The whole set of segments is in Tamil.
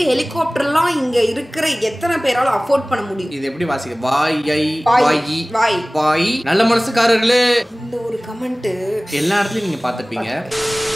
ஹெலிகாப்டர்லாம் இங்க இருக்கிற எத்தனை பேரால அஃபோர்ட் பண்ண முடியும்? இது எப்படி வாசிக்க? வாய் வாய், வாயி வாய். நல்ல மனசுக்காரர்களே. இந்த ஒரு கமெண்ட் எல்லா இடத்துலயும் நீங்க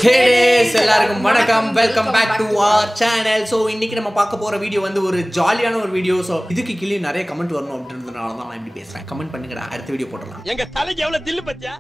டேஸ் எல்லாருக்கும் வணக்கம். Welcome back to our channel so இன்னைக்கு நம்ம பார்க்க போற வீடியோ வந்து ஒரு ஜாலியான ஒரு வீடியோ ஸோ இதுக்கு கீழே நிறைய கமெண்ட் வரணும் அப்படின்றதுனால தான் நான் இப்படி பேசுறேன். கமெண்ட் பண்ணுங்கடா. அடுத்த வீடியோ போடலாம் எங்க தலைக்கு எவ்வளவு தில்லு பத்தியா?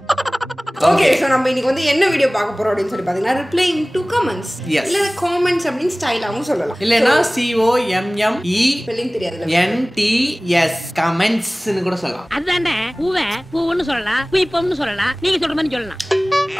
ஓகே சோ நம்ம இன்னைக்கு வந்து என்ன வீடியோ பார்க்க போறோம் அப்படின்னு சொல்லி பாத்தீங்கன்னா ரிப்ளைங் டு கமெண்ட்ஸ். இல்ல காமெண்ட்ஸ் அப்படின்னு ஸ்டைலாவும் சொல்லலாம். இல்லைன்னா சிஓ எம்எம் இ ஸ்பெல்லிங் தெரியாதுல என் டி எஸ் கமெண்ட்ஸ்னு கூட சொல்லலாம். அதானே பூவை பூவுன்னு சொல்லலாம். குயிப்பம்னு சொல்லலாம். நீங்க சொல்ற மாதிரி சொல்லலாம்.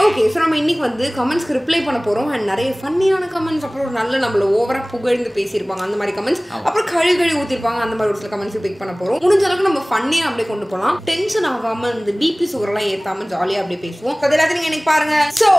ஓகே ஸோ நம்ம இன்னைக்கு வந்து கமெண்ட்ஸ்க்கு ரிப்ளை பண்ண போறோம். அண்ட் நிறைய ஃபன்னியான கமெண்ட்ஸ் அப்புறம் நல்ல நம்மள ஓவரா புகழ்ந்து பேசியிருப்பாங்க. அந்த மாதிரி கமெண்ட்ஸ் அப்புறம் கழி கழி ஊத்திருப்பாங்க அந்த மாதிரி ஒரு சில கமெண்ட்ஸ் பிக் பண்ண போறோம். முடிஞ்ச அளவுக்கு நம்ம ஃபன்னியா அப்படியே கொண்டு போகலாம் டென்ஷன் ஆகாம இந்த பிபி சுகர்லாம் ஏத்தாம ஜாலியா அப்படியே பேசுவோம். அது எல்லாத்தையும் நீங்க இன்னைக்கு பாருங்க. சோ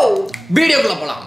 வீடியோக்குள்ள போலாம்.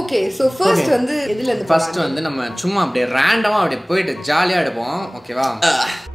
Okay so first. வந்து எதுல இருந்து ஃபர்ஸ்ட் வந்து நம்ம சும்மா அப்படியே ரேண்டமா அப்படியே போயிட்டு ஜாலியா எடுப்போம். ஓகேவா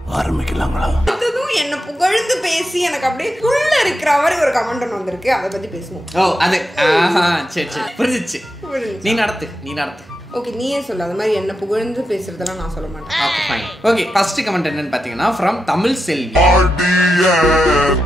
அடுத்ததும் என்ன புகழ்ந்து பேசி எனக்கு அப்படியே உள்ள இருக்கிற மாதிரி ஒரு கமெண்ட் ஒன்று வந்திருக்கு. அதை பத்தி பேசுவோம். ஓ அது ஆஹா சரி சரி. புரிஞ்சிச்சு? நீ நடத்து நீ நடத்து. ஓகே நீயே சொல்லு. அது மாதிரி என்ன புகழ்ந்து பேசுறதெல்லாம் நான் சொல்ல மாட்டேன். Okay fine okay first comment என்னன்னு பாத்தீங்கன்னா from Tamil Selvi.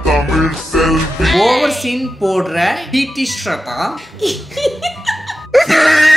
Tamil Selvi. Over scene போடுற டிடி ஸ்ரதா.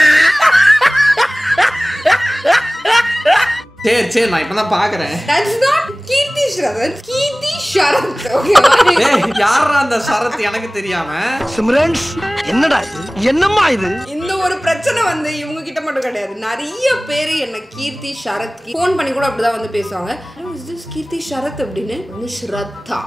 சரி சரி நான் இப்பதான் பாக்குறேன். தட்ஸ் நாட் கீர்த்தி ஷரத் கீர்த்தி ஷரத் ஓகேவா ஏய் யாரா அந்த சரத்? எனக்கு தெரியாம. சிம்ரன்ஸ் என்னடா இது? என்னம்மா இது? இந்த ஒரு பிரச்சனை வந்து இவங்க கிட்ட மட்டும் கிடையாது. நிறைய பேர் என்ன கீர்த்தி ஷரத் ஃபோன் பண்ணி கூட அப்படிதான் வந்து பேசுவாங்க. இஸ் திஸ் கீர்த்தி ஷரத் அப்படின்னு? ஸ்ரத்தா.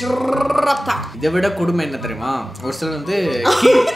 ஸ்ரத்தா. இதை விட கொடுமை என்ன தெரியுமா? ஒரு சிலர் வந்து கீ-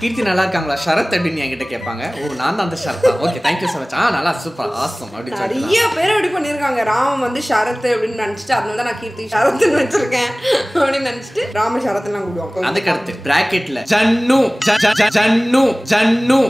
கீர்த்தி நல்லா இருக்காங்களா? ஷரத் அப்படின்னு என்கிட்ட கேட்பாங்க. ஓ நான் தான் அந்த ஷரத்தா okay thank you so much ஆ நல்லா சூப்பர் ஆசம் அப்படின்னு நிறைய பேர் அப்படி பண்ணியிருக்காங்க. ராமன் வந்து ஷரத் அப்படின்னு நினைச்சிட்டு அதனால தான் நான் கீர்த்தி ஷரத்னு வச்சிருக்கேன் அப்படின்னு நினைச்சிட்டு ராம ஷரத்லாம் கூடுவாங்க அதுக்கு அடுத்து பிராக்கெட்ல ஜன்னு ஜன்னு ஜன்னு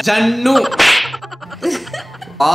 ஜன்னு. ஆ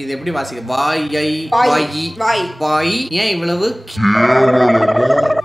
இது எப்படி வாசிக்க? வாய் ஐ வாய். வாயி வாய். வாய் ஏன் இவ்வளவு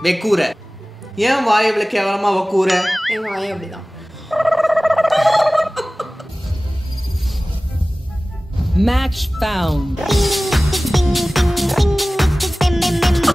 வெக்கூற ஏன் வாய் இவ்வளவு கேவலமா வக்கூற என் வாயும் அப்படிதான். Match found.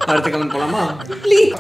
அடுத்த கமெண்ட் போலாமா?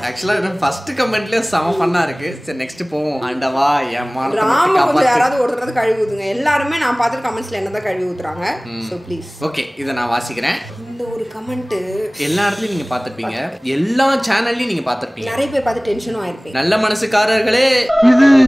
ஆக்சுவலா ஃபர்ஸ்ட் கமெண்ட்லயே செம ஃபன்னா இருக்கு. சரி நெக்ஸ்ட் போவோம். ஆண்டவா என் மானத்தை கொஞ்சம் யாராவது ஒரு தடவை கழுவி ஊத்துங்க. எல்லாருமே நான் பார்த்துட்டு கமெண்ட்ஸ்ல என்னதான் கழுவி ஊத்துறாங்க. ஸோ ப்ளீஸ் ஓகே இதை நான் வாசிக்கிறேன். இந்த ஒரு கமெண்ட் எல்லா இடத்துலயும் நீங்க பார்த்திருப்பீங்க. எல்லா சேனல்லையும் நீங்க பார்த்திருப்பீங்க. நிறைய பேர் பார்த்து டென்ஷனும் ஆயிருப்பீங்க. நல்ல மனசுக்காரர்களே. நண்பர்களே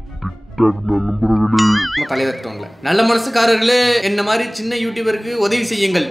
நம்ம தலைவர் டோன்ல நல்ல மனசுக்காரர்களே என்ன மாதிரி சின்ன யூடியூபருக்கு உதவி செய்யுங்கள்.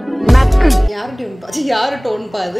யாரு டியூன் பாச்சு யாரு டோன் பாது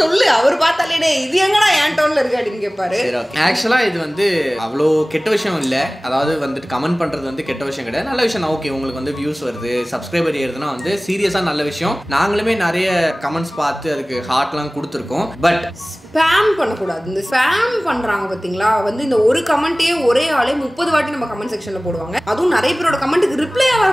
சொல்லு அவர் பார்த்தாலே இது எங்கடா என் டோன்ல இருக்கு? அப்படின்னு கேட்பாரு ஆக்சுவலா இது வந்து அவ்வளோ கெட்ட விஷயம் இல்ல. அதாவது வந்துட்டு கமெண்ட் பண்றது வந்து கெட்ட விஷயம் கிடையாது. நல்ல விஷயம் ஓகே உங்களுக்கு வந்து வியூஸ் வருது சப்ஸ்கிரைபர் ஏறுதுன்னா வந்து சீரியஸா நல்ல விஷயம். நாங்களுமே நிறைய கமெண்ட்ஸ் பார்த்து அதுக்கு ஹார்ட்லாம் கொடுத்துருக்கோம். பட் ஸ்பேம் பண்ணக்கூடாது. இந்த ஸ்பேம் பண்றாங்க பாத்தீங்களா? வந்து இந்த ஒரு கமெண்ட்டே ஒரே ஆளே முப்பது வாட்டி நம்ம கமெண்ட் செக்ஷன்ல போடுவாங்க. அதுவும் நிறைய பேரோட கமெண்ட்டுக்கு ரிப்ளை வேற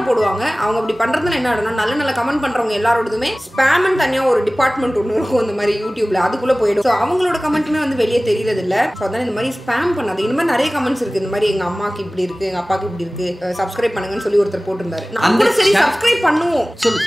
போடுவாங்க. அவங்க அப்படி பண்றதுல என்ன ஆகுதுன்னா நல்ல நல்ல கமெண்ட் பண்றவங்க எல்லாரோடதுமே ஸ்பேம்னு தனியா ஒரு டிபார்ட்மெண்ட் ஒன்று இருக்கும் இந்த மாதிரி யூடியூப்ல அதுக்குள்ள போயிடும். ஸோ அவங்களோட கமெண்ட்டுமே வந்து வெளியே தெரியறது இல்ல ஸோ அதான் இந்த மாதிரி ஸ்பேம் பண்ணாது. இந்த மாதிரி நிறைய கமெண்ட்ஸ் இருக்கு. இந்த மாதிரி எங்க அம்மாக்கு இப்படி இருக்கு எங்க அப்பாக்கு இப்படி இருக்கு. சப்ஸ்கிரைப் பண்ணுங்கன்னு சொல்லி ஒருத்தர் போட்டிருந்தாரு. கூட சரி சப்ஸ்கிரைப் பண்ணுவோம். சொல்லு.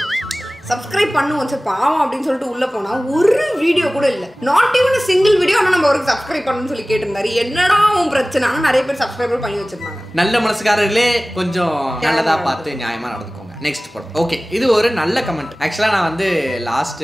சப்ஸ்கிரைப் பண்ணுவோம் சார் பாவம் அப்படின்னு சொல்லிட்டு உள்ள போனா ஒரு வீடியோ கூட இல்ல. நாட் ஈவன் சிங்கிள் வீடியோ ஆனா நம்ம அவருக்கு சப்ஸ்கிரைப் பண்ணணும்னு சொல்லி கேட்டிருந்தாரு. என்னடா உன் பிரச்சனை? நிறைய பேர் சப்ஸ்கிரைபர் பண்ணி வச்சிருந்தாங்க. நல்ல மனசுக்காரர்களே கொஞ்சம் நல்லதா பார்த்து நியாயமா நடந்துக்கோங்க நெக்ஸ்ட் படம் ஓகே இது ஒரு நல்ல கமெண்ட் ஆக்சுவலாக நான் வந்து லாஸ்ட்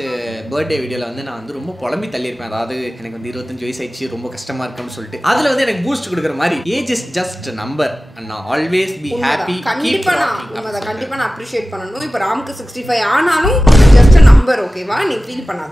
பர்த்டே வீடியோவில் வந்து நான் வந்து ரொம்ப புலம்பி தள்ளியிருப்பேன். அதாவது எனக்கு வந்து இருபத்தஞ்சு வயசு ஆயிடுச்சு ரொம்ப கஷ்டமா இருக்குன்னு சொல்லிட்டு. அதுல வந்து எனக்கு பூஸ்ட் கொடுக்குற மாதிரி age is just number and நான் ஆல்வேஸ் பி ஹாப்பி உண்மைதான். கண்டிப்பா நான் உண்மைதான். கண்டிப்பா நான் அப்ரிஷியேட் பண்ணணும். இப்போ ராம்க்கு சிக்ஸ்டி ஃபைவ் ஆனாலும் ஜஸ்ட் நம்பர் ஓகேவா நீ ஃபீல் பண்ணாத.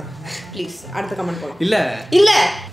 ப்ளீஸ் அடுத்த கமெண்ட் போலாம். இல்ல. இல்ல.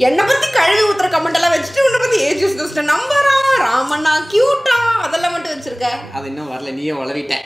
என்னை பத்தி கழுவி ஊத்துற கமெண்ட் எல்லாம் வச்சுட்டு உன்னை பத்தி ஏஜ் ஜஸ்ட் நம்பரா ராமண்ணா கியூட்டா அதெல்லாம் மட்டும் வச்சிருக்க. அது இன்னும் வரல. நீயே வளரிட்ட.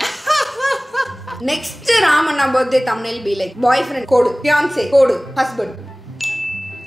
நெக்ஸ்ட் ராமண்ணா பர்த்டே தமிழில் பி லைக் பாய் ஃப்ரெண்ட் கோடு. ஃபியான்சே கோடு. ஹஸ்பண்ட்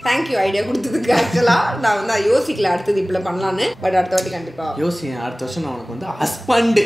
தேங்க்யூ ஐடியா கொடுத்ததுக்கு ஆக்சுவலா நான் வந்து யோசிக்கல அடுத்தது இப்படி பண்ணலான்னு பட் அடுத்த வாட்டி கண்டிப்பா. யோசி அடுத்த வருஷம் நான் உனக்கு வந்து ஹஸ்பண்ட்.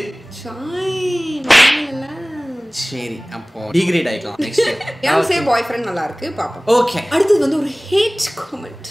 சரி அப்போ டிகிரேட் ஆயிக்கலாம். நெக்ஸ்ட் யான்சே பாய் ஃப்ரெண்ட் நல்லா இருக்கு பாப்போம். ஓகே அடுத்தது வந்து ஒரு hate comment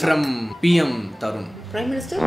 from PM Tarun prime minister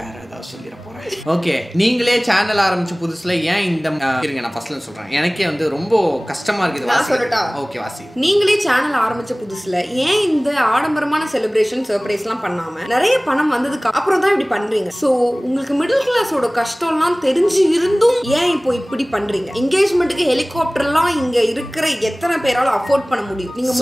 வேற ஏதாவது சொல்லிட போறேன். ஓகே நீங்களே சேனல் ஆரம்பிச்ச புதுசுல ஏன் இந்த இருங்க நான் ஃபர்ஸ்ட்ல சொல்றேன். எனக்கே வந்து ரொம்ப கஷ்டமா இருக்குது நான் சொல்லட்டா? ஓகே வாசி. நீங்களே சேனல் ஆரம்பிச்ச புதுசுல ஏன் இந்த ஆடம்பரமான செலிப்ரேஷன் சர்ப்ரைஸ்லாம் பண்ணாம நிறைய பணம் வந்ததுக்கு அப்புறம் தான் இப்படி பண்றீங்க? சோ உங்களுக்கு மிடில் கிளாஸோட கஷ்டம்லாம் தெரிஞ்சு இருந்தும் ஏன் இப்போ இப்படி பண்றீங்க? என்கேஜ்மெண்ட்டுக்கு ஹெலிகாப்டர்லாம் இங்க இருக்கிற எத்தனை பேரால அஃபோர்ட் பண்ண முடியும்? நீங்க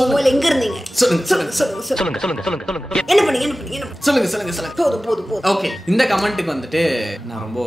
மொபைல் எங்க இருந்தீங்க? சொல்லுங்க, சொல்லுங்க. சொல்லுங்க. சொல்லுங்க சொல்லுங்க என்ன பண்ணீங்க என்ன பண்ணீங்க? சொல்லுங்க சொல்லுங்க சொல்லுங்க. போதும் போதும் ஓகே இந்த கமெண்ட்டுக்கு வந்துட்டு நான் ரொம்ப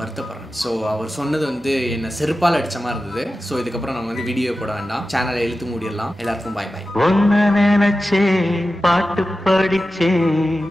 வருத்தப்படுறேன். ஸோ அவர் சொன்னது வந்து என்ன செருப்பால் அடிச்ச மாதிரி இருந்தது. ஸோ இதுக்கப்புறம் நம்ம வந்து வீடியோ போட வேண்டாம். சேனலை இழுத்து மூடிடலாம். எல்லாருக்கும் பாய் பாய் ஒன்ன நினைச்சே பாட்டு படிச்சேன்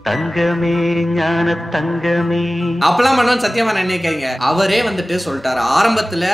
தங்கமே ஞான தங்கமே. அப்பெல்லாம் பண்ணுவோம் சத்தியமா நான் நினைக்கிறீங்க அவரே வந்துட்டு சொல்லிட்டாரு. ஆரம்பத்துல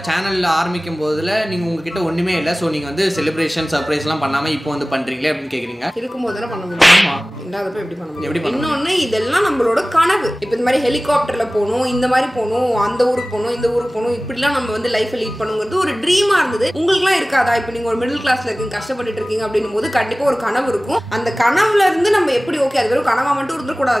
சேனல்ல ஆரம்பிக்கும் போதுல நீங்க உங்ககிட்ட ஒண்ணுமே இல்லை. ஸோ நீங்க வந்து செலிப்ரேஷன் சர்ப்ரைஸ் எல்லாம் பண்ணாம இப்போ வந்து பண்றீங்களே அப்படின்னு கேக்குறீங்க. இருக்கும்போது தானே பண்ண முடியும். இல்லாதப்ப எப்படி பண்ண எப்படி முடியும்? பண்ண இன்னொன்னு இதெல்லாம் நம்மளோட கனவு. இப்போ இந்த மாதிரி ஹெலிகாப்டர்ல போகணும் இந்த மாதிரி போகணும் அந்த ஊருக்கு போகணும் இந்த ஊருக்கு போகணும் இப்படிலாம் நம்ம வந்து லைஃப்பை லீட் பண்ணுங்கிறது ஒரு ட்ரீமா இருந்தது. உங்களுக்குலாம் இருக்காதா? இப்போ நீங்க ஒரு மிடில் கிளாஸ்ல இருக்கீங்க கஷ்டப்பட்டுட்டு இருக்கீங்க அப்படின்னும் போது கண்டிப்பா ஒரு கனவு இருக்கும். அந்த கனவுல இருந்து நம்ம எப்படி ஓகே அது வெறும் கனவா மட்டும் இருந்துக்கூடாது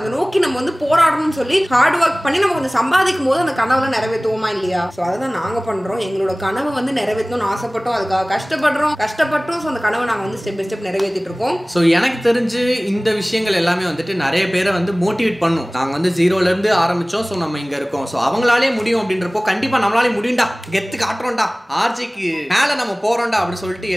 அதை நோக்கி நம்ம வந்து போராடணும்னு சொல்லி ஹார்ட் ஒர்க் பண்ணி நம்ம கொஞ்சம் சம்பாதிக்கும் போது அந்த கனவுல நிறைவேற்றுவோமா இல்லையா? ஸோ அதை தான் நாங்க பண்றோம். எங்களோட கனவை வந்து நிறைவேற்றணும்னு ஆசைப்பட்டோம். அதுக்காக கஷ்டப்படுறோம். கஷ்டப்பட்டோம். ஸோ அந்த கனவை நாங்க வந்து ஸ்டெப் பை ஸ்டெப் நிறைவேற்றிட்டு இருக்கோம். ஸோ எனக்கு தெரிஞ்சு இந்த விஷயங்கள் எல்லாமே வந்துட்டு நிறைய பேரை வந்து மோட்டிவேட் பண்ணும். நாங்கள் வந்து ஜீரோல இருந்து ஆரம்பிச்சோம். ஸோ நம்ம இங்க இருக்கோம். ஸோ அவங்களாலே முடியும் அப்படின்றப்போ கண்டிப்பா நம்மளாலே முடியும்டா. கெத்து காட்டுறோம்டா. ஆர்ஜிக்கு மேல நம்ம போறோம்டா அப்படின்னு சொல்லிட்டு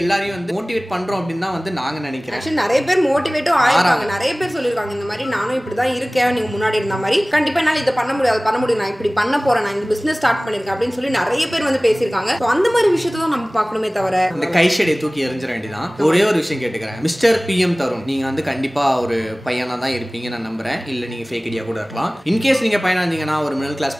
எல்லாரையும் வந்து மோட்டிவேட் பண்றோம் அப்படின்னு தான் வந்து நாங்க நினைக்கிறேன் ஆக்சுவலி நிறைய பேர் மோட்டிவேட்டும் ஆயிருக்காங்க. நிறைய பேர் சொல்லியிருக்காங்க இந்த மாதிரி நானும் இப்படி தான் இருக்கேன். நீங்க முன்னாடி இருந்த மாதிரி. கண்டிப்பா என்னால இதை பண்ண முடியாது. பண்ண முடியும். நான் இப்படி பண்ண போறேன். நான் இந்த பிசினஸ் ஸ்டார்ட் பண்ணிருக்கேன் அப்படின்னு சொல்லி நிறைய பேர் வந்து பேசியிருக்காங்க. ஸோ அந்த மாதிரி விஷயத்தை தான் நம்ம பார்க்கணுமே தவிர இந்த கைஷெடியை தூக்கி எறிஞ்சிட வேண்டியதான் ஒரே ஒரு விஷயம் கேட்டுக்கிறேன். மிஸ்டர் பிஎம் தருண் நீங்க வந்து கண்டிப்பா ஒரு பையனா தான் இருப்பீங்க நான் நம்புறேன். இல்ல நீங்க ஃபேக் ஐடியா கூட இருக்கலாம். இன்கேஸ் நீங்க பையனா இருந்தீங்கன்னா ஒரு மிடில் கிளாஸ்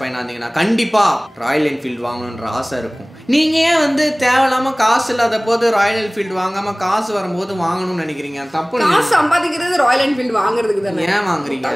பையனா இருந்தீங்கன்னா கண்டிப்பா ராயல் என்ஃபீல்டு வாங்கணுன்ற ஆசை இருக்கும். நீங்க ஏன் வந்து தேவையில்லாம காசு இல்லாத போது ராயல் என்ஃபீல்டு வாங்காம காசு வரும்போது வாங்கணும்னு நினைக்கிறீங்க? தப்பு காசு. சம்பாதிக்கிறது ராயல் என்ஃபீல்டு வாங்குறதுக்கு தானே? ஏன் வாங்குறீங்க?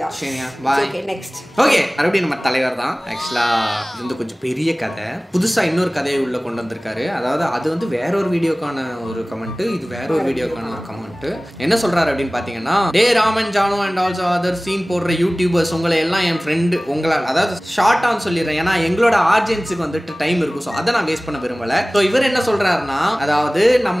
சரியா பாய் ஓகே நெக்ஸ்ட் ஓகே மறுபடியும் நம்ம தலைவர் தான். ஆக்சுவலா இது வந்து கொஞ்சம் பெரிய கதை. புதுசா இன்னொரு கதையை உள்ள கொண்டு வந்திருக்காரு. அதாவது அது வந்து வேற ஒரு வீடியோக்கான ஒரு கமெண்ட் இது வேற ஒரு வீடியோக்கான ஒரு கமெண்ட் என்ன சொல்றாரு அப்படின்னு பாத்தீங்கன்னா டே Raman Janu and also other scene போடுற யூடியூபர்ஸ் உங்களை எல்லாம் என் ஃப்ரெண்டு உங்களால் அதாவது ஷார்ட் ஆன் சொல்லிடுறேன். ஏன்னா எங்களோட ஆர்ஜென்ஸுக்கு வந்துட்டு டைம் இருக்கும். ஸோ அதை நான் வேஸ்ட் பண்ண விரும்பல. ஸோ இவர் என்ன சொல்றாருன்னா அதாவது நம்ம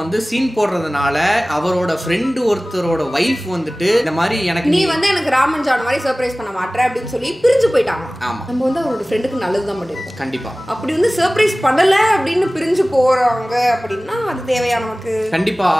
வந்து சீன் போடுறதுனால அவரோட ஃப்ரெண்டு ஒருத்தரோட ஒய்ஃப் வந்துட்டு இந்த மாதிரி எனக்கு நீ வந்து எனக்கு ராமன் ஜான் மாதிரி சர்ப்ரைஸ் பண்ண மாட்டேற அப்படின்னு சொல்லி பிரிஞ்சு போயிட்டாங்க. ஆமா. நம்ம வந்து அவரோட ஃப்ரெண்டுக்கு நல்லது தான் பண்ணிருக்கோம். கண்டிப்பா. அப்படி வந்து சர்ப்ரைஸ் பண்ணல அப்படின்னு பிரிஞ்சு போறாங்க அப்படின்னா அது தேவையா நமக்கு? கண்டிப்பா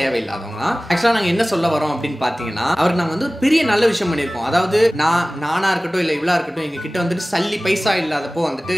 தேவையில்லாதவங்க தான் ஆக்சுவலா நாங்க என்ன சொல்ல வரோம் அப்படின்னு பாத்தீங்கன்னா அவருக்கு நாங்க வந்து பெரிய நல்ல விஷயம் பண்ணிருக்கோம். அதாவது நான் நானா இருக்கட்டும் இல்ல இவ்வளா இருக்கட்டும் எங்க கிட்ட வந்துட்டு சல்லி பைசா இல்லாதப்போ வந்துட்டு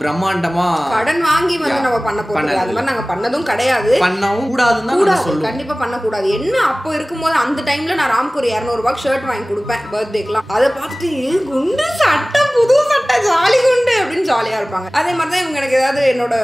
பிரம்மாண்டமா கடன் வாங்கி வந்து. நம்ம பண்ண போறது. அது மாதிரி நாங்க பண்ணதும் கிடையாது. பண்ணவும் கூடாதுன்னு கூடாது. சொல்லுவோம். கண்டிப்பா பண்ணக்கூடாது. என்ன அப்போ இருக்கும்போது அந்த டைம்ல நான் ராம்க்கு ஒரு இரநூறுபாய்க்கு ஷர்ட் வாங்கி கொடுப்பேன் பர்த்டேக்கெல்லாம். அதை பார்த்துட்டு "ஏ, குண்டு சட்டை புது சட்டை ஜாலி குண்டு அப்படின்னு ஜாலியா இருப்பாங்க. அதே மாதிரி தான் இவங்க எனக்கு ஏதாவது என்னோட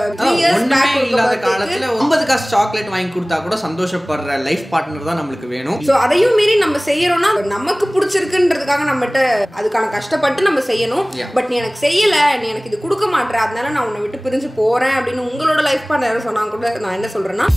இல்லாத காலத்துல ஒன்பது காசு சாக்லேட் வாங்கி கொடுத்தா கூட சந்தோஷப்படுற லைஃப் பார்ட்னர் தான் நம்மளுக்கு வேணும். ஸோ அதையும் மீறி நம்ம செய்யறோம்னா நமக்கு பிடிச்சிருக்குன்றதுக்காக நம்மகிட்ட அதுக்கான கஷ்டப்பட்டு நம்ம செய்யணும். பட் நீ எனக்கு செய்யல நீ எனக்கு இது கொடுக்க மாட்டேற அதனால நான் உன்னை விட்டு பிரிஞ்சு போறேன் அப்படின்னு உங்களோட லைஃப் பார்ட்னர் சொன்னா கூட நான் என்ன சொல்றேன்னா?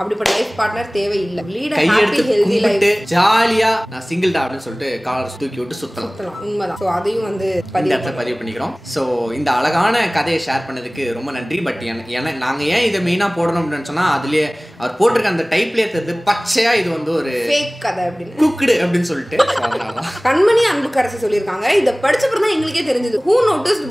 அப்படிப்பட்ட லைஃப் பார்ட்னர் தேவையில்லை. லீட் ஹாப்பி ஹெல்தி லைஃப் ஜாலியா நான் சிங்கிள் டா அப்படின்னு சொல்லிட்டு காலர் தூக்கி விட்டு சுத்தலாம். சுத்தலாம். உண்மைதான். ஸோ அதையும் வந்து இந்த பதிவு இடத்துல பதிவு பண்ணிக்கிறோம். ஸோ இந்த அழகான கதையை ஷேர் பண்ணதுக்கு ரொம்ப நன்றி. பட் என நாங்கள் ஏன் இதை மெயினாக போடணும் அப்படின்னு சொன்னால் அதுலேயே அவர் போட்டிருக்க அந்த டைப்லேயே தெரியுது பச்சையாக இது வந்து ஒரு ஃபேக் கதை அப்படின்னு. குக்குடு அப்படின்னு சொல்லிட்டு. கண்மணி அன்புக்கரசி சொல்லியிருக்காங்க. இதை படிச்சப்பறம் தான் எங்களுக்கே தெரிஞ்சது. Who notice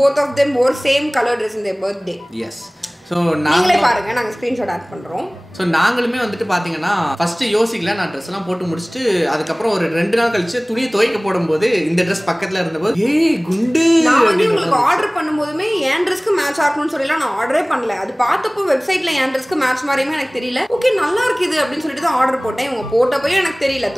both of them or same colour dress in their birthdays so நீங்களே நாங்கள் பாருங்க நாங்க ஸ்கிரீன்ஷாட் ஆட் பண்றோம். ஸோ நாங்களுமே வந்துட்டு பார்த்தீங்கன்னா ஃபர்ஸ்ட் யோசிக்கல நான் ட்ரெஸ் எல்லாம் போட்டு முடிச்சுட்டு அதுக்கப்புறம் ஒரு ரெண்டு நாள் கழிச்சு துணியை துவைக்க போடும்போது இந்த ட்ரெஸ் பக்கத்தில் இருந்தபோது ஏய் குண்டு! நான் வந்து உங்களுக்கு ஆர்டர் பண்ணும்போதுமே என் ட்ரெஸ்க்கு மேட்ச் ஆகணும்னு சொல்லலாம் நான் ஆர்டரே பண்ணல. அது பார்த்தப்போ வெப்சைட்ல என் ட்ரெஸ்க்கு மேட்ச் மாதிரியுமே எனக்கு தெரியல. ஓகே நல்லா இருக்கு இது அப்படின்னு சொல்லிட்டு தான் ஆர்டர் போட்டேன். இவங்க போட்டப்போ எனக்கு தெரியல.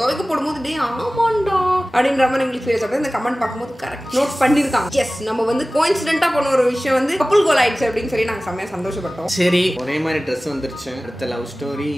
துவைக்க போடும்போது டே ஆமாண்டா. அப்படின்ற மாதிரி எங்களுக்கு ஃபீல் சொல்றது இந்த கமெண்ட் பார்க்கும்போது கரெக்ட் நோட் பண்ணிருக்காங்க எஸ் நம்ம வந்து கோயின்சிடென்ட்டா பண்ண ஒரு விஷயம் வந்து கப்புள் கோல் ஆயிடுச்சு அப்படின்னு சொல்லி நாங்க செம்மையா சந்தோஷம் சந்தோஷப்பட்டோம் சரி. ஒரே மாதிரி ட்ரெஸ் வந்துருச்சு. அடுத்த லவ் ஸ்டோரி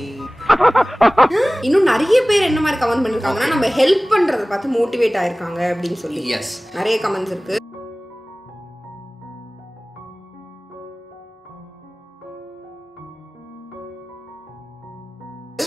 இன்னும் நிறைய பேர் என்ன மாதிரி கமெண்ட் பண்ணிருக்காங்கன்னா நம்ம ஹெல்ப் பண்றதை பார்த்து மோட்டிவேட் ஆயிருக்காங்க அப்படின்னு சொல்லி. எஸ் நிறைய கமெண்ட்ஸ் இருக்கு.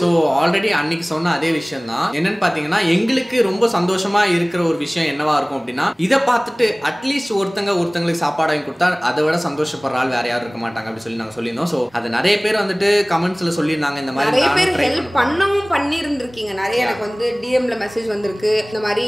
ஸோ ஆல்ரெடி அன்னைக்கு சொன்ன அதே விஷயம் தான் என்னன்னு பார்த்தீங்கன்னா எங்களுக்கு ரொம்ப சந்தோஷமா இருக்கிற ஒரு விஷயம் என்னவா இருக்கும் அப்படின்னா இதை பார்த்துட்டு அட்லீஸ்ட் ஒருத்தங்க ஒருத்தங்களுக்கு சாப்பாடு வாங்கி கொடுத்தா அதை விட சந்தோஷப்படுற ஆள் வேற யாரும் இருக்க மாட்டாங்க அப்படின்னு சொல்லி நாங்கள் சொல்லியிருந்தோம். ஸோ அது நிறைய பேர் வந்துட்டு கமெண்ட்ஸ்ல சொல்லியிருந்தாங்க இந்த மாதிரி நிறைய பேர் ஹெல்ப் பண்ணவும் பண்ணியிருந்திருக்கீங்க. நிறைய எனக்கு வந்து டிஎம்ல மெசேஜ் வந்திருக்கு. இந்த மாதிரி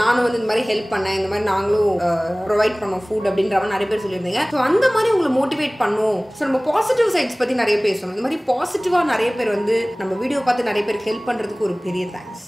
நானும் வந்து இந்த மாதிரி ஹெல்ப் பண்ணேன். இந்த மாதிரி நாங்களும் ப்ரொவைட் பண்ணோம் ஃபுட் அப்படின்ற மாதிரி நிறைய பேர் சொல்லியிருந்தீங்க. ஸோ அந்த மாதிரி உங்களை மோட்டிவேட் பண்ணும். ஸோ நம்ம பாசிட்டிவ் சைட்ஸ் பத்தி நிறைய பேசணும். இந்த மாதிரி பாசிட்டிவா நிறைய பேர் வந்து நம்ம வீடியோ பார்த்து நிறைய பேருக்கு ஹெல்ப் பண்றதுக்கு ஒரு பெரிய தேங்க்ஸ்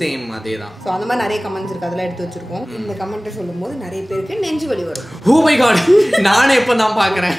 சேம் அதே தான் ஸோ அந்த மாதிரி நிறைய கமெண்ட்ஸ் இருக்கு. அதெல்லாம் எடுத்து வச்சிருக்கோம். இந்த கமெண்ட்டை சொல்லும்போது நிறைய பேருக்கு நெஞ்சு வலி வரும். ஓ மை காட் நானே இப்போ தான் பார்க்குறேன்?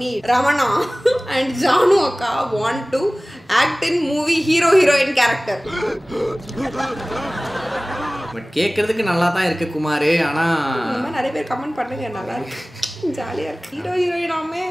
Need Ramana and Janu Akka want to act in movie hero heroine character. But கேட்கறதுக்கு நல்லா தான் இருக்கு குமார். ஆனா இந்த மாதிரி நிறைய பேர் கமெண்ட் பண்ணுங்க. நல்லா இருக்கு. ஜாலியா இருக்கு. ஹீரோ ஹீரோயினாமே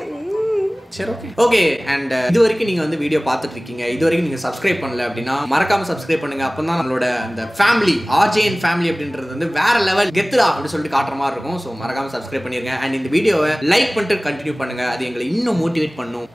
சரி ஓகே ஓகே அண்ட் இது வரைக்கும் நீங்க வந்து வீடியோ பார்த்துட்டு இருக்கீங்க இது வரைக்கும் நீங்க சப்ஸ்கிரைப் பண்ணல அப்படின்னா மறக்காம சப்ஸ்கிரைப் பண்ணுங்க. அப்பதான் நம்மளோட அந்த ஃபேமிலி ஆர்ஜேஎன் ஃபேமிலி அப்படின்றது வந்து வேற லெவல் கெத்துடா அப்படின்னு சொல்லிட்டு காட்டுற மாதிரி இருக்கும். ஸோ மறக்காம சப்ஸ்கிரைப் பண்ணிருங்க. அண்ட் இந்த வீடியோவை லைக் பண்ணிட்டு கண்டினியூ பண்ணுங்க. அது எங்களை இன்னும் மோட்டிவேட் பண்ணும்.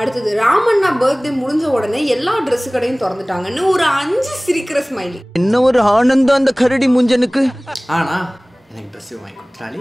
அடுத்தது ராமண்ணா பர்த்டே முடிஞ்ச உடனே எல்லா Dress கடையும் திறந்துட்டாங்கன்னு ஒரு அஞ்சு சிரிக்கிற ஸ்மைலி என்ன ஒரு ஆனந்தம் அந்த கரடி முஞ்சனுக்கு. ஆனா எனக்கு ட்ரெஸ் வாங்கி கொடுத்தாலே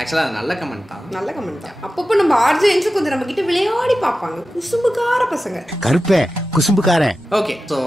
ஆக்சுவலாக அது நல்ல கமெண்ட் தான். நல்ல கமெண்ட் தான். அப்பப்போ நம்ம ஆர்ஜேன்ஸ் கொஞ்சம் நம்ம கிட்ட விளையாடி பார்ப்பாங்க. குசும்புக்கார பசங்க. கருப்பேன் குசும்புக்காரன். ஓகே ஸோ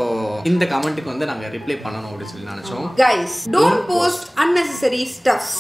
இந்த கமெண்ட்டுக்கு வந்து நாங்கள் ரிப்ளை பண்ணணும் அப்படின்னு சொல்லி நினச்சோம். Guys, don't post unnecessary stuffs.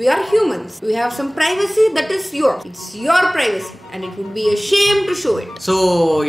We are humans. We have some privacy that is yours. It's your privacy and it would be a shame to show it. So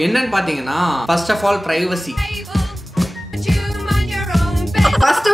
என்னன்னு பார்த்தீங்கன்னா first of all privacy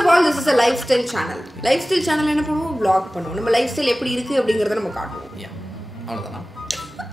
First of all, this is a lifestyle channel. Lifestyle channel என்ன பண்ணுவோம்? Vlog பண்ணுவோம். நம்ம லைஃப் ஸ்டைல் எப்படி இருக்கு அப்படிங்கறத நம்ம காட்டுவோம். அவ்வளோதானா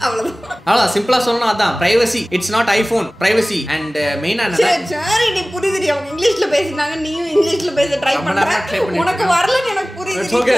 அவ்வளவுதான்? அவ்வளோ சிம்பிளாக சொல்லணும் அதான். Privacy it's not iPhone privacy and மெயினாக சரி சரி நீ புரியுதுடி. அவங்க இங்கிலீஷ்ல பேசினாங்க. நீயும் இங்கிலீஷ்ல பேச ட்ரை பண்ற. உனக்கு எனக்கு புரியுது ஓகே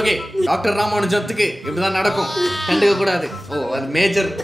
ஓகே டாக்டர் ராமானுஜத்துக்கு இப்படிதான் நடக்கும். கண்டுக்க கூடாது ஓ அது major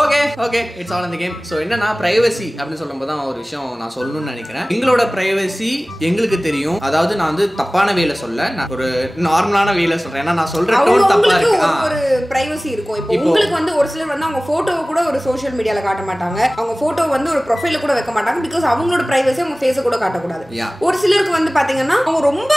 okay okay it's all இந்த கேம் ஸோ என்னன்னா பிரைவசி அப்படின்னு சொல்லும்போது தான் ஒரு விஷயம் நான் சொல்லணும்னு நினைக்கிறேன். எங்களோட பிரைவசி எங்களுக்கு தெரியும். அதாவது நான் வந்து தப்பான வேலை சொல்ல நான் ஒரு நார்மலான வேலை சொல்றேன். ஏன்னா நான் சொல்ற டோன் தப்பா இருக்கு. ஒரு பிரைவசி இருக்கும். இப்போ உங்களுக்கு வந்து ஒரு சிலர் வந்து அவங்க போட்டோவை கூட ஒரு சோஷியல் மீடியால காட்ட மாட்டாங்க. அவங்க போட்டோ வந்து ஒரு ப்ரொஃபைல கூட வைக்க மாட்டாங்க பிகாஸ் அவங்களோட பிரைவசி அவங்க ஃபேஸை கூட காட்டக்கூடாது. ஒரு சிலருக்கு வந்து பாத்தீங்கன்னா அவங்க ரொம்ப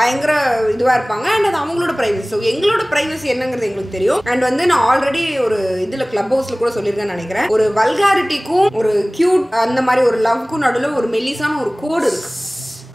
பயங்கர இதுவா இருப்பாங்க. அண்ட் அது அவங்களோட பிரைவசி ஸோ எங்களோட பிரைவசி என்னங்கிறது எங்களுக்கு தெரியும். அண்ட் வந்து நான் ஆல்ரெடி ஒரு இதுல கிளப் போஸ்ட்ல கூட சொல்லியிருக்கேன்னு நினைக்கிறேன். ஒரு வல்காரிட்டிக்கும் ஒரு கியூட் அந்த மாதிரி ஒரு லவ்க்கும் நடுவில் ஒரு மெல்லிசான ஒரு கோடு இருக்கு.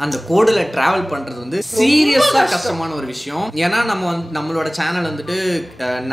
அந்த கோடுல டிராவல் பண்றது வந்து சீரியஸா கஷ்டமான ஒரு விஷயம். ஏன்னா நம்ம வந்து நம்மளோட சேனல் வந்துட்டு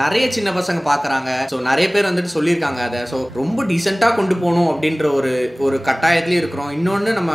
நிறைய சின்ன பசங்க பாக்குறாங்க. ஸோ நிறைய பேர் வந்துட்டு சொல்லியிருக்காங்க அதை. ஸோ ரொம்ப டீசெண்டா கொண்டு போகணும் அப்படின்ற ஒரு ஒரு கட்டாயத்துலயும் இருக்கிறோம். இன்னொன்னு நம்ம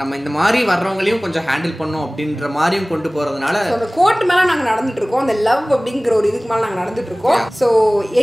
நம்ம இந்த மாதிரி வர்றவங்களையும் கொஞ்சம் ஹேண்டில் பண்ணணும் அப்படின்ற மாதிரியும் கொண்டு போறதுனால So, அந்த கோர்ட் மேல நாங்க நடந்துட்டு இருக்கோம். அந்த லவ் அப்படிங்கிற ஒரு இதுக்கு மேல நாங்க நடந்துட்டு இருக்கோம். சோ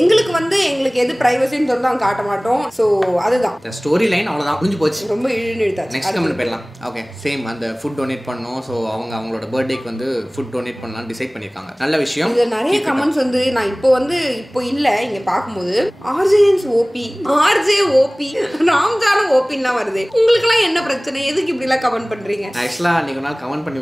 எங்களுக்கு வந்து எங்களுக்கு எது பிரைவசின்னு சொல்லி நாங்க காட்ட மாட்டோம். சோ அதுதான். ஸ்டோரி லைன் அவ்வளவுதான். முடிஞ்சு போச்சு. ரொம்ப இழுன்னு இழுத்தாச்சு நெக்ஸ்ட் கமெண்ட் போயிடலாம். ஓகே சேம் அந்த ஃபுட் டொனேட் பண்ணோம். ஸோ அவங்க அவங்களோட பர்த்டேக்கு வந்து ஃபுட் டொனேட் பண்ணலாம் டிசைட் பண்ணியிருக்காங்க. நல்ல விஷயம். இதுல நிறைய கமெண்ட்ஸ் வந்து நான் இப்போ வந்து இப்போ இல்ல இங்க பாக்கும்போது ஆர்ஜேஎன்ஸ் ஓபி ஆர்ஜே ஓபி ராம்ஜானும் ஓபின்லாம் வருது. உங்களுக்கு எல்லாம் என்ன பிரச்சனை? எதுக்கு இப்படி எல்லாம் கமெண்ட் பண்றீங்க? ஆக்சுவலாக அன்றைக்கி ஒரு நாள் கமெண்ட் பண்ணி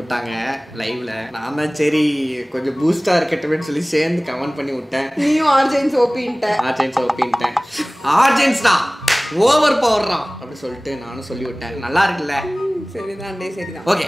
விட்டாங்க லைவ்ல நான் தான் சரி கொஞ்சம் பூஸ்டாக இருக்கட்டும்னு சொல்லி சேர்ந்து கமெண்ட் பண்ணி விட்டேன். நீயும் ஆர்ஜேஎன்ஸ் ஓபின்ட்ட. ஆர்ஜென்ஸ் ஓப்பின்ட்டேன் ஆர்ஜென்ஸ் தான். ஓவர் பவர்றான் அப்படி சொல்லிட்டு நானும் சொல்லி விட்டேன் நல்லா இருக்குல்ல? சரிதான் சரிதான். ஓகே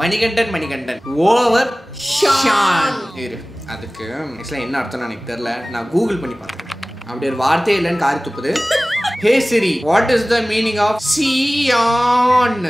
மணிகண்டன் மணிகண்டன். ஓவர் ஷான் இரு அதுக்கு ஆக்சுவலாக என்ன அர்த்தம்னு எனக்கு தெரியல. நான் கூகுள் பண்ணி பார்த்தேன் அப்படி ஒரு வார்த்தையே இல்லைன்னு காரி துப்புது. Hey Siri what is the meaning of Chiyaan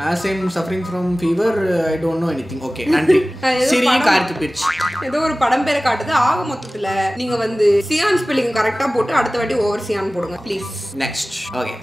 As I'm suffering from fever, I don't know anything. Okay, நன்றி. படம். கார்த்து பிரிச்சு. ஏதோ ஒரு படம் பேரை காட்டுது. ஆக மொத்தத்துல நீங்க வந்து சியான் ஸ்பெல்லிங் கரெக்டா போட்டு அடுத்த வாட்டி ஓவர் சியான் போடுங்க please next okay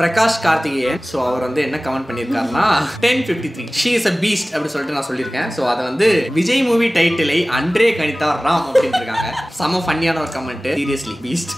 Prakash Karthikeyan. So அவர் வந்து என்ன கமெண்ட் பண்ணியிருக்காருன்னா ten fifty three she is a beast அப்படி சொல்லிட்டு நான் சொல்லியிருக்கேன். ஸோ அதை வந்து விஜய் மூவி டைட்டிலை அன்றே கணித்தா ராம் அப்படின்னு இருக்காங்க. செம ஃபன்னியான ஒரு கமெண்ட் சீரியஸ்லி பீஸ்ட்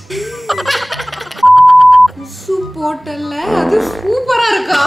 ஹோட்டல்ல? அது சூப்பரா இருக்கா?